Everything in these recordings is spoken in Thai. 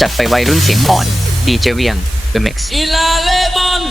จัดไปวัยรุ่นเสียงอ่อนดีเจเวียง The Mix อีลาเลมอน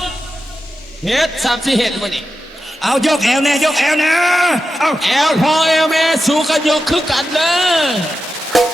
เฮ็ดสามสี่เฮ็ดมานี่เอายกแอวแน่ยกแอวนะเอาแอลพอเอลแม่สู้กันยกคือกันเลย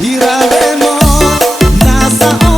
Iraremos nasa on yang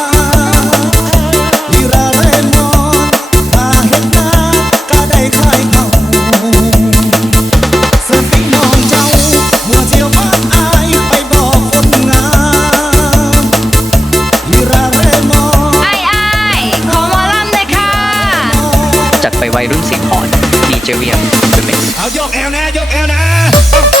วัยรุ่นเสียงหอนดีเจเวียมเป็นเมิกซ์เอายกแอลนะยกแอลนะ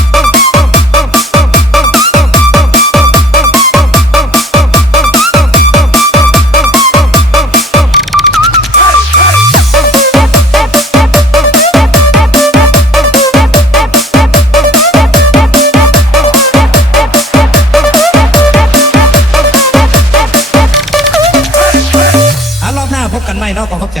เนาะขอข้าใจ